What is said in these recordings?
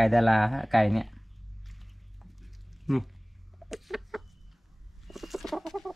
ก่ดาราฮะไก่เนี่ยนี่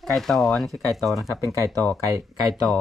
ไก่ต่อนี่คือไก่ต่อนะครับ เป็นไก่ต่อไก่ไก่ต่อ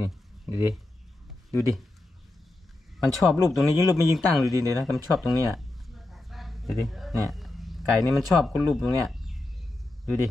นี่ดูดิดูดิมันชอบรูปตรงนี้ยิ่งรูปมันยิ่งตั้งดูดิเลยนะมันชอบตรงนี้อะดูดิเนี่ย ไก่นี่มันชอบคุณรูปตรงเนี้ยดูดิ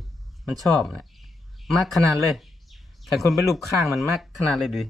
มันชอบเนี่ยมากขนาดเลยแข่คนเป็นรูปข้างมันมากขนาดเลยดูดิ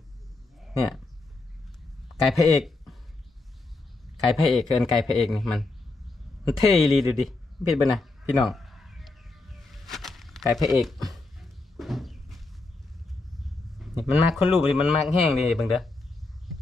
เนี่ยไก่พระเอก ไก่พระเอกเกินไก่พระเอกนี่มัน มันเท่อีหลีดูดิเผ็ดไปนะพี่น้องไก่พระเอกนี่มันมากคนรูปดิมันมากแห้งดิบังเด้อ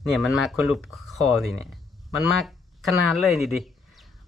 เนี่ยมันมากคนรูปคอดิเนี่ย มันมากขนาดเลยดิดิ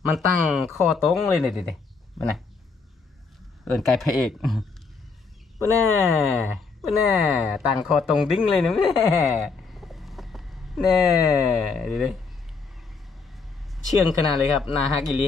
มันตั้งคอตรงเลยเนี่ยดิดิมันนะเอินไก่พระเอกปุ่นแน่ปุ่นแน่ตั้งคอตรงดิ้งเลยนะแม่แน่ดิดิ เชื่องขนาดเลยครับนาฮักอิลิ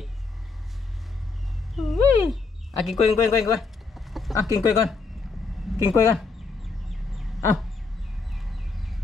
อุ้ยอะกินกล้วยกินกล้วยกินกล้วยอะกินกล้วยก่อนกินกล้วยก่อนอะ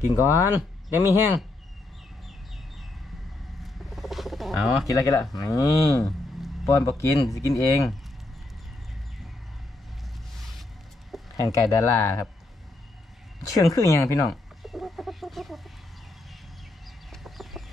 กินก่อนยังมีแห้งเอากินแล้วกินแล้วนี่ป้อนบอกกินจะกินเองแห่งไก่ดาราครับ เชื่องคืออหยังพี่น้อง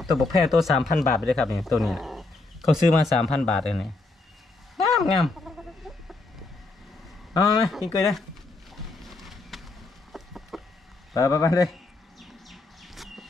ตัวบกแพงตัวสามพันบาทไปเลยครับเนี่ยตัวเนี้ยเขาซื้อมาสามพันบาทเลยเนี่ยงามงามเอาไหมกินกล้วยนะไปไปไปเลย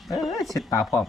เอ้ยเสร็จปากพร้อม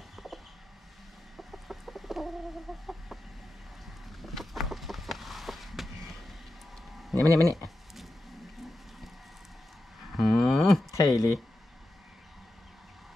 นี่ไมานี่ไมานี่หืมเท่เลย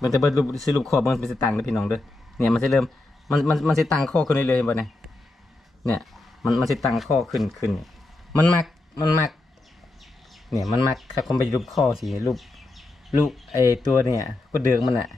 มันจะเบิดรูปสิรูปคอบมันเป็นสตังค์นะพี่น้องเด้อ เนี่ยมันจะเริ่มมันมันมันจะตั้งข้อขึ้นเรื่อยๆบ่เนี่ยเนี่ย มันมันจะตั้งข้อขึ้นขึ้น มันมักมันมัก เนี่ยมันมักถ้าคนไปรูปข้อสิรูปรูปไอตัวเนี่ยก็เดือกมันอะ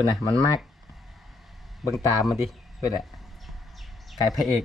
พื่นนะมันมักเบิ่งตามมันดิเพื่อนแหละไก่พระเอก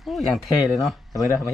โอ้อย่างเท่เลยเนาะแต่เบิ่งเด้อทำไม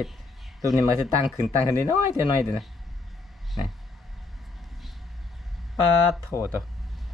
รูปนี้มันจะตั้งขึ้นตั้งขึ้นน้อยเท่น้อยเดี๋ยวนะปาโถตัว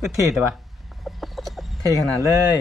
ก็เท่แต่ว่า เทขนาดเลย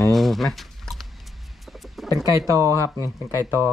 นี่มาเป็นไก่ตอครับนี่เป็นไก่ตอ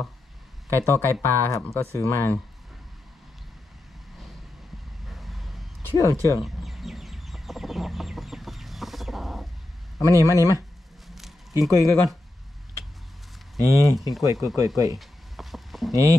ไก่ตอไก่ปลาครับ ก็ซื้อมาเชื่องเชื่องเอามานี่มานี่มากินกล้วยกินกล้วยก่อนนี่กินกล้วยกล้วยกล้วยกล้วยนี่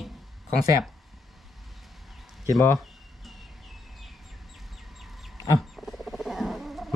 ของแสบ กินบ่เอ้า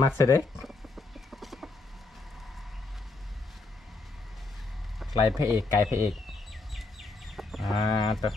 มักเสร็จเลยไก่พระเอกไก่พระเอกอ่าตัว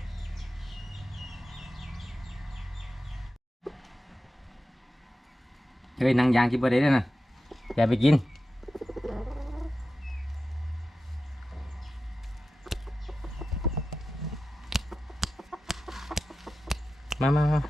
เฮ้ยนางยางกินบ่ได้เด้อนะอย่าไปกิน มามามา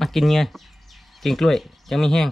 มากินเงี้ยกินกล้วยยังมีแห้ง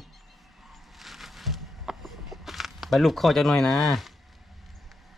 บรรลุข้อจะหน่อยนะ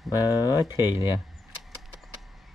เบ้อเทเลยอะ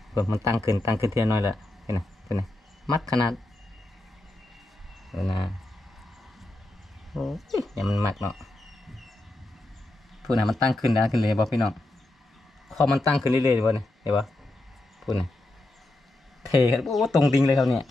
เพิ่มมันตั้งขึ้นตั้งขึ้นเทียน้อยละเห็นไหมเห็นไหมมัดขนาดเห็นนะโอ้ยอย่ามันมัดเนาะพูดนะมันตั้งขึ้นตั้ขึ้นเลยบอพี่น้องคอมันตั้งขึ้นเรื่อยๆเลยบ่เนี่ยเห็นปะพูดนะเทครับโอ้ตรงดิงเลยครับเนี่ย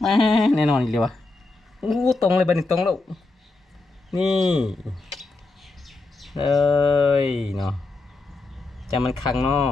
แม่แน่นอนอีกเลยวะอู้ตรงเลยบันตรงแล้ว นี่เอ้ยเนาะจะมันคังเนาะ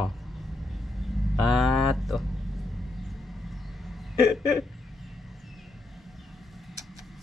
ปาตัว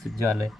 สุดยอดเลย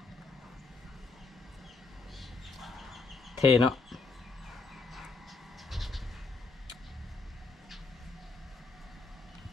เทเนาะ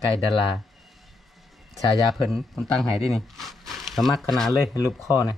ไก่ดารา ฉายาเพิ่นผมตั้งให้ดินี่สมักขนาดเลยรูปข้อเนี่ย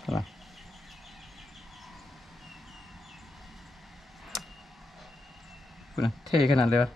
เห็นปะคุณน่ะเท่ขนาดเลยวะ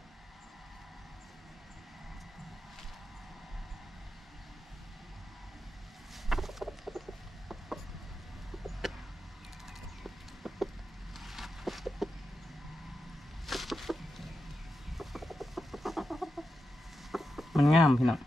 มันงามพี่น้อง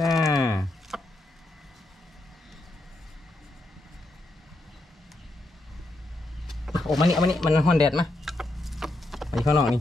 น่าโอ้มานี่เอามานี่มันฮ้อนแดดมามาข้างนอกนี่